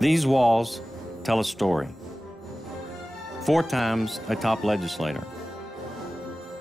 These walls tell a story. Four times a top legislator.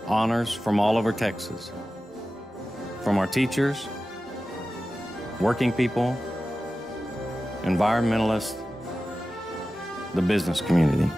Honors from all over Texas. From our teachers, working people, environmentalists, the business community.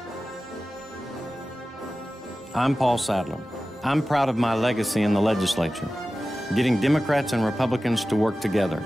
I'm Paul Sadler. I'm proud of my legacy in the legislature, getting Democrats and Republicans to work together,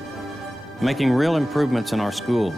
making real improvements in our schools,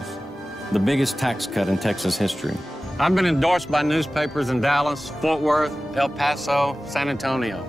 the biggest tax cut in Texas history. I've been endorsed by newspapers in Dallas, Fort Worth, El Paso, San Antonio,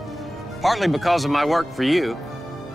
partly because of my work for you,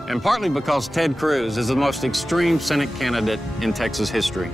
and partly because Ted Cruz is the most extreme Senate candidate in Texas history.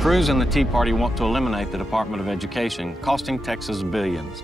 Cruz and the Tea Party want to eliminate the Department of Education, costing Texas billions,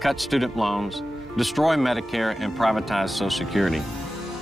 cut student loans, destroy Medicare, and privatize Social Security.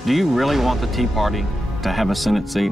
Do you really want the Tea Party to have a Senate seat?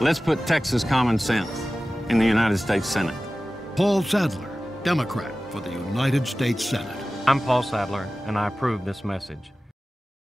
Let's put Texas common sense in the United States Senate. Paul Sadler, Democrat for the United States Senate. I'm Paul Sadler, and I approve this message.